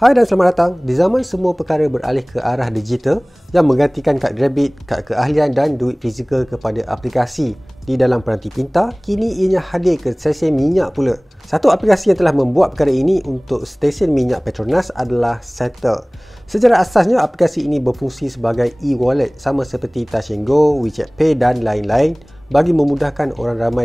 Hai dan selamat datang. Di zaman semua perkara beralih ke arah digital yang menggantikan kad debit, kad keahlian dan duit fizikal kepada aplikasi di dalam peranti pintar, kini ianya hadir ke stesen minyak pula. Satu aplikasi yang telah membuat perkara ini untuk stesen minyak Petronas adalah Settle. Secara asasnya, aplikasi ini berfungsi sebagai e-wallet sama seperti Touch Go, WeChat Pay dan lain-lain bagi memudahkan orang ramai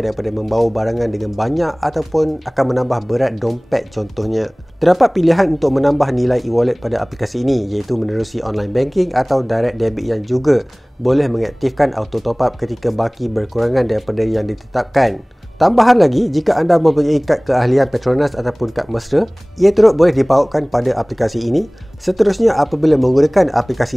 daripada membawa barangan dengan banyak ataupun akan menambah berat dompet contohnya. Terdapat pilihan untuk menambah nilai e-wallet pada aplikasi ini iaitu menerusi online banking atau direct debit yang juga boleh mengaktifkan auto top up ketika baki berkurangan daripada yang ditetapkan. Tambahan lagi, jika anda mempunyai kad keahlian Petronas ataupun kad mesra, ia turut boleh dipautkan pada aplikasi ini. Seterusnya, apabila menggunakan aplikasi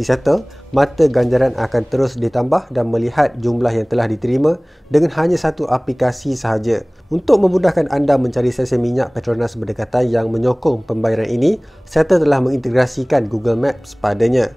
Settle, mata ganjaran akan terus ditambah dan melihat jumlah yang telah diterima dengan hanya satu aplikasi sahaja. Untuk memudahkan anda mencari stesen minyak Petronas berdekatan yang menyokong pembayaran ini, Settle telah mengintegrasikan Google Maps padanya.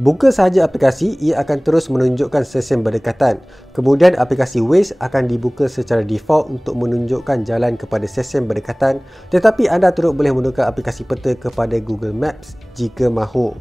Buka sahaja aplikasi, ia akan terus menunjukkan stesen berdekatan. Kemudian aplikasi Waze akan dibuka secara default untuk menunjukkan jalan kepada stesen berdekatan tetapi anda turut boleh menukar aplikasi peta kepada Google Maps jika mahu.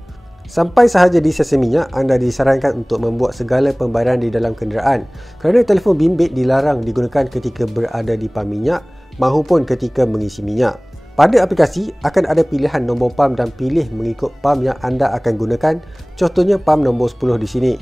Sampai sahaja di stesen minyak, anda disarankan untuk membuat segala pembayaran di dalam kenderaan kerana telefon bimbit dilarang digunakan ketika berada di pam minyak mahupun ketika mengisi minyak. Pada aplikasi, akan ada pilihan nombor PAM dan pilih mengikut PAM yang anda akan gunakan. Contohnya PAM nombor 10 di sini.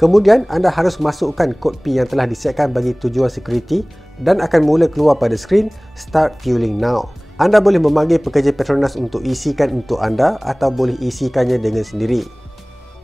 Kemudian, anda harus masukkan kod PIN yang telah disiapkan bagi tujuan security dan akan mula keluar pada skrin Start Fueling Now. Anda boleh memanggil pekerja Petronas untuk isikan untuk anda atau boleh isikannya dengan sendiri.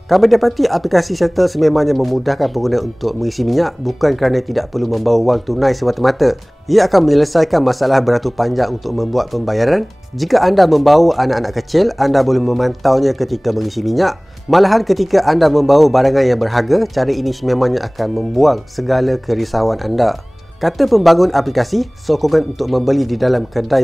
Kami dapati aplikasi Settle sememangnya memudahkan pengguna untuk mengisi minyak bukan kerana tidak perlu membawa wang tunai semata-mata. Ia akan menyelesaikan masalah beratur panjang untuk membuat pembayaran. Jika anda membawa anak-anak kecil, anda boleh memantaunya ketika mengisi minyak. Malahan ketika anda membawa barangan yang berharga, cara ini sememangnya akan membuang segala kerisauan anda. Kata pembangun aplikasi, sokongan untuk membeli di dalam kedai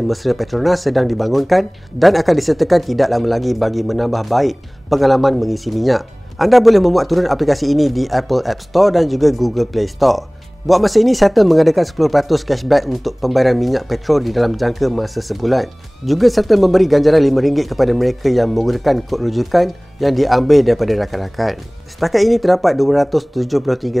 mesra Petronas sedang dibangunkan dan akan disertakan tidak lama lagi bagi menambah baik pengalaman mengisi minyak. Anda boleh memuat turun aplikasi ini di Apple App Store dan juga Google Play Store. Buat masa ini, Settle mengadakan 10% cashback untuk pembayaran minyak petrol di dalam jangka masa sebulan. Juga Settle memberi ganjaran RM5 kepada mereka yang menggunakan kod rujukan yang diambil daripada rakan-rakan. Setakat ini terdapat 273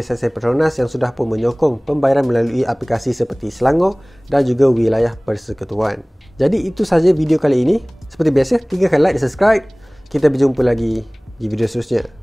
stesen Petronas yang sudah pun menyokong pembayaran melalui aplikasi seperti Selangor dan juga wilayah persekutuan. Jadi itu sahaja video kali ini. Seperti biasa, tinggalkan like dan subscribe. Kita berjumpa lagi di video seterusnya.